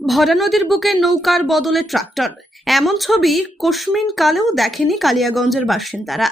ভরা নদীর বুকে নৌকার বদলে ট্রাক্টর। এমন ছবি কশ্মিন কালেও দেখেনি কালিয়াগঞ্জের বাসিন্দারা।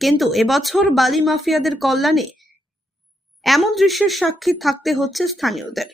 কিন্তু এবছর বালি মাফিয়াদের কল্যাণে এমন দৃশ্যের সাক্ষী থাকতে হচ্ছে স্থানীয়দের।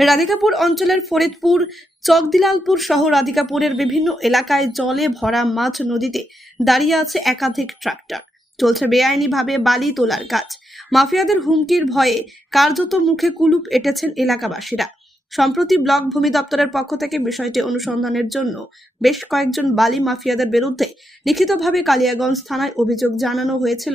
রাধিকাপুর অঞ্চলের ফরিদপুর, চকদিলালপুর সহ রাধিকাপুরের বিভিন্ন এলাকায় জলে ভরা মাছ নদীতে দাঁড়িয়ে আছে একাধিক ট্রাক্টর। চলছে বেআইনিভাবে বালি তোলার কাজ। মাফিয়াদের হুমকির ভয়ে কার্যত মুখে কুলুপ এঁটেছেন এলাকাবাসীরা। সম্প্রতি ব্লক ভূমি দপ্তরের পক্ষ থেকে বিষয়টি অনুসন্ধানের জন্য বেশ কয়েকজন বালি মাফিয়াদের বিরুদ্ধে লিখিতভাবে কালিয়াগঞ্জ থানায় অভিযোগ জানানো হয়েছিল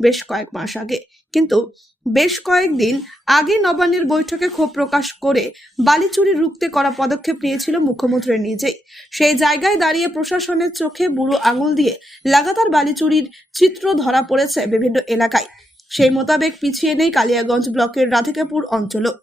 বেশ কয়েক মাস আগে। কিন্তু বেশ কয়েকদিন আগে নবান্নের বৈঠকে ক্ষোভ প্রকাশ করে বালি চুরি রুখতে করা পদক্ষেপ নিয়েছিল মুখ্যমন্ত্রী নিজেই। সেই জায়গায় দাঁড়িয়ে প্রশাসনের চোখে বুড়ো আঙুল দিয়ে লাগাতার বালি চুরির চিত্র ধরা পড়েছে বিভিন্ন এলাকায়। সেই মোতাবেক পিছিয়ে নেই কালিয়াগঞ্জ ব্লকের রাধিকাপুর অঞ্চলও।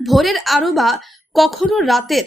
ভোরের আরও বা কখনো রাতের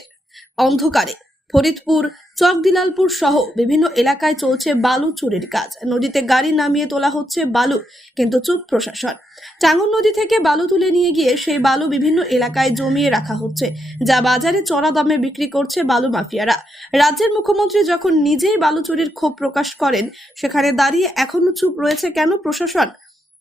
অন্ধকারে। ফরিদপুর, চকদিলালপুর সহ বিভিন্ন এলাকায় চলছে বালু চুরির কাজ। নদীতে গাড়ি নামিয়ে তোলা হচ্ছে বালু, কিন্তু চুপ প্রশাসন। টাঙ্গন নদী থেকে বালু তুলে নিয়ে গিয়ে সেই বালু বিভিন্ন এলাকায় জমিয়ে রাখা হচ্ছে, যা বাজারে চড়া দামে বিক্রি করছে বালু মাফিয়ারা। রাজ্যের মুখ্যমন্ত্রী যখন নিজেই বালু চুরির ক্ষোভ প্রকাশ করেন, সেখানে দাঁড়িয়ে এখনও চুপ রয়েছে কেন প্রশাসন?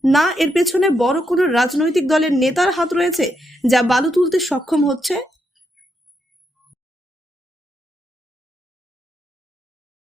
না, এর পেছনে বড় কোনো রাজনৈতিক দলের নেতার হাত রয়েছে, যা বালু তুলতে সক্ষম হচ্ছে?